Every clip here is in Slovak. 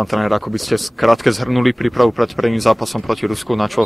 pán tréner, ako by ste krátke zhrnuli prípravu pred prvým zápasom proti Rusku, na čo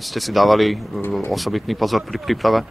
ste si dávali osobitný pozor pri príprave?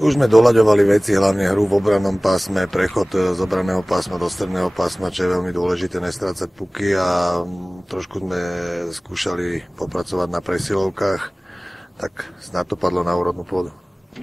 Už sme doľaďovali veci, hlavne hru v obranom pásme, prechod z obraného pásma do stredného pásma, čo je veľmi dôležité, nestrácať puky a trošku sme skúšali popracovať na presilovkách, tak snad to padlo na úrodnú pôdu.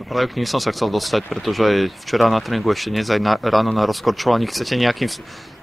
Práve k ním som sa chcel dostať, pretože včera na tréningu ešte dnes aj na, ráno na rozkorčovaní chcete nejakým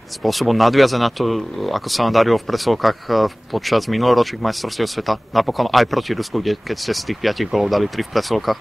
spôsobom nadviazať na to, ako sa vám darilo v presovkách eh, počas minuloročných majstrovstiev sveta, napokon aj proti Rusku, keď ste z tých 5 golov dali 3 v presovkách?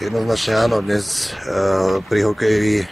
Jednoznačne áno, dnes e, pri hokeji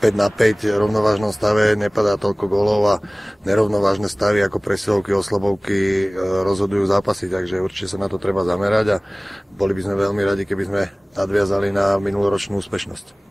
5 na 5 rovnovážnom stave nepadá toľko golov a nerovnovážne stavy ako presilovky, oslabovky e, rozhodujú zápasy, takže určite sa na to treba zamerať a boli by sme veľmi radi, keby sme nadviazali na minuloročnú úspešnosť.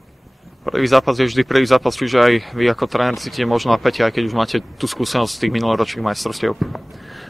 Prvý zápas je vždy prvý zápas, čiže aj vy ako tréner cítite možno napätie, aj keď už máte tú skúsenosť z tých minuloročných majstrovstiev.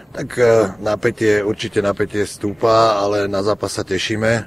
Tak e, napätie, určite napätie stúpa, ale na zápas sa tešíme. E,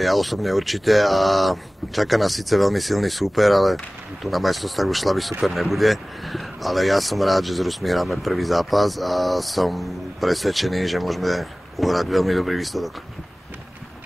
ja osobne určite a čaká nás síce veľmi silný súper, ale tu na majstrovstvách už slabý super nebude. Ale ja som rád, že s Rusmi hráme prvý zápas a som presvedčený, že môžeme uhrať veľmi dobrý výsledok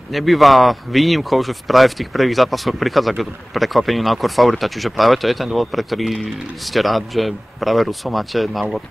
nebýva výnimkou, že práve v tých prvých zápasoch prichádza k prekvapeniu na okor favorita, čiže práve to je ten dôvod, pre ktorý ste rád, že práve Rusov máte na úvod.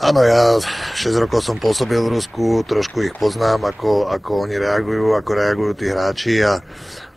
Áno, ja 6 rokov som pôsobil v Rusku, trošku ich poznám, ako, ako oni reagujú, ako reagujú tí hráči a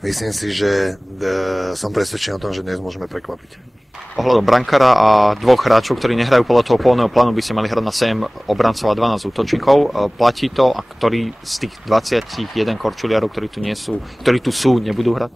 myslím si, že e, som presvedčený o tom, že dnes môžeme prekvapiť ohľadom brankara a dvoch hráčov, ktorí nehrajú podľa toho pôvodného plánu, by ste mali hrať na 7 obrancov a 12 útočníkov. E, platí to a ktorí z tých 21 korčuliarov, ktorí tu nie sú, ktorí tu sú, nebudú hrať?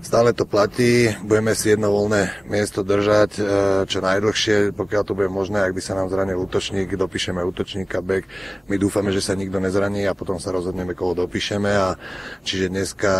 Stále to platí, budeme si jedno voľné miesto držať e, čo najdlhšie, pokiaľ to bude možné, ak by sa nám zranil útočník, dopíšeme útočníka, back. My dúfame, že sa nikto nezraní a potom sa rozhodneme, koho dopíšeme. A čiže dneska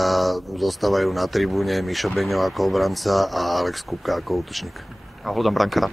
zostávajú na tribúne Mišo Beňo ako obranca a Alex Kupka ako útočník. A hľadom brankára?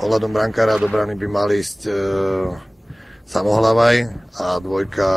Ohľadom brankára do brany by mal ísť e, Samohlavaj a dvojka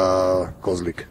Kozlik.